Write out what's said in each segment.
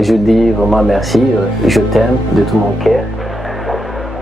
je dis vraiment merci. Je t'aime de tout mon cœur.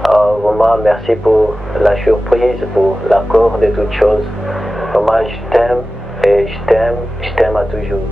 Euh, vraiment merci pour la surprise, pour l'accord de toutes choses. Vraiment, je t'aime et je t'aime, je t'aime à toujours.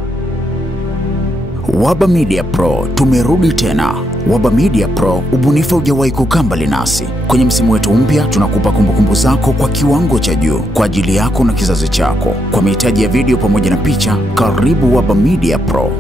Waba Media Pro tumerudi tena. Waba Media Pro, ubunifu haujawahi kukaa mbali nasi. Kwenye msimu wetu mpya, tunakupa kumbukumbu zako kwa kiwango cha juu kwa ajili yako na kizazi chako. Kwa mahitaji ya video pamoja na picha, karibu Waba Media Pro.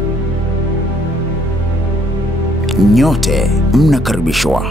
Nyote mnakaribishwa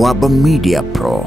Waba Media Pro.